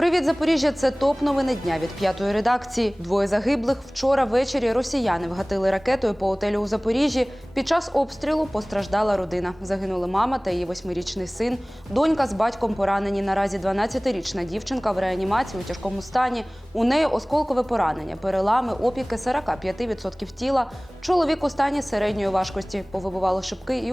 Привіт, Запоріжжя! Це топ новини дня від п'ятої редакції. Двоє загиблих. Вчора ввечері росіяни вгатили ракетою по готелю у Запоріжжі. Під час обстрілу постраждала родина. Загинули мама та її восьмирічний син. Донька з батьком поранені. Наразі 12-річна дівчинка в реанімації у тяжкому стані. У неї осколкове поранення, перелами, опіки 45% тіла. Чоловік у стані середньої важкості. Повибивало шибки і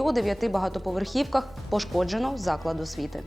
у дев'яти багатоповерхівках пошкоджено заклад освіти.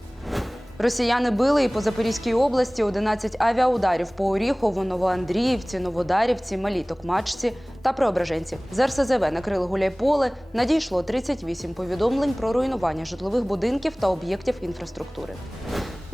Росіяни били і по Запорізькій області 11 авіаударів по Оріхову, Новоандріївці, Новодарівці, Малій Токмачці та Преображенці. З РСЗВ накрили Гуляйполе. Надійшло 38 повідомлень про руйнування житлових будинків та об'єктів інфраструктури.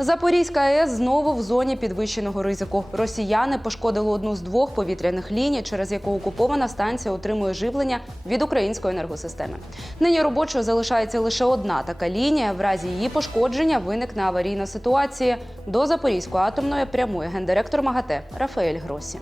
Запорізька АЕС знову в зоні підвищеного ризику. Росіяни пошкодили одну з двох повітряних ліній, через яку окупована станція отримує живлення від української енергосистеми. Нині робочою залишається лише одна така лінія. В разі її пошкодження виникне аварійна ситуація. До Запорізької атомної прямує гендиректор МАГАТЕ Рафаель Гросі.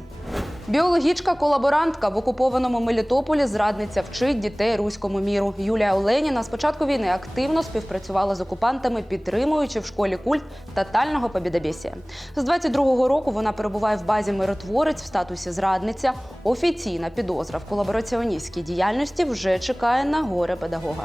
Біологічка колаборантка в окупованому Мелітополі зрадниця вчить дітей руському міру. Юлія Оленіна з початку війни активно співпрацювала з окупантами, підтримуючи в школі культ тотального побідобєсія. З 22-го року вона перебуває в базі миротворець в статусі зрадниця. Офіційна підозра в колабораціоністській діяльності вже чекає на горе педагога.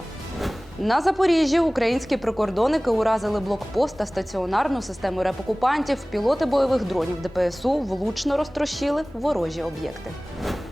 На Запоріжжі українські прикордонники уразили блокпост та стаціонарну систему реп окупантів. Пілоти бойових дронів ДПСУ влучно розтрощили ворожі об'єкти.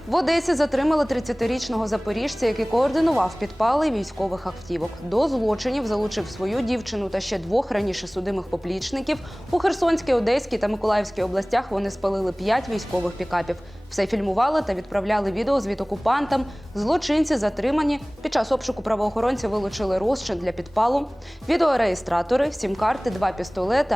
В Одесі затримали 30-річного запоріжця, який координував підпали військових автівок. До злочинів залучив свою дівчину та ще двох раніше судимих поплічників. У Херсонській, Одеській та Миколаївській областях вони спалили п'ять військових пікапів. Все фільмували та відправляли відеозвіт окупантам. Злочинці затримані. Під час обшуку правоохоронці вилучили розчин для підпалу, відеореєстратори, сім-карти, два пістолети,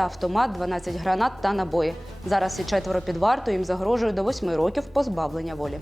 автомат, 12 гранат та набої. Зараз і четверо під вартою їм загрожує до восьми років позбавлення волі.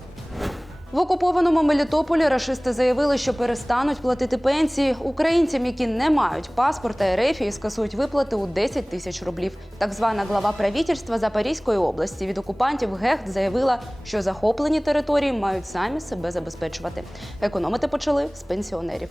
В окупованому Мелітополі рашисти заявили, що перестануть платити пенсії українцям, які не мають паспорта РФ і скасують виплати у 10 тисяч рублів. Так звана глава правительства Запорізької області від окупантів Гехт заявила, що захоплені території мають самі себе забезпечувати. Економити почали з пенсіонерів.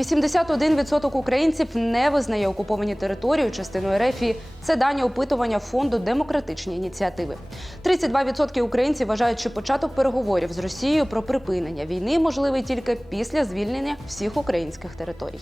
81% українців не визнає окуповані території частиною РФ. Це дані опитування фонду демократичні ініціативи. 32% українців вважають, що початок переговорів з Росією про припинення війни можливий тільки після звільнення всіх українських територій.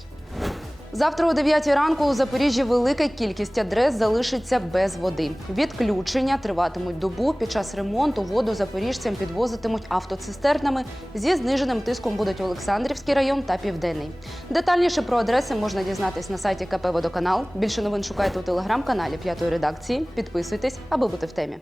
Завтра о 9 ранку у Запоріжжі велика кількість адрес залишиться без води. Відключення триватимуть добу. Під час ремонту воду запоріжцям підвозитимуть автоцистернами. Зі зниженим тиском будуть Олександрівський район та Південний. Детальніше про адреси можна дізнатись на сайті КП Водоканал. Більше новин шукайте у телеграм-каналі п'ятої редакції. Підписуйтесь, аби бути в темі.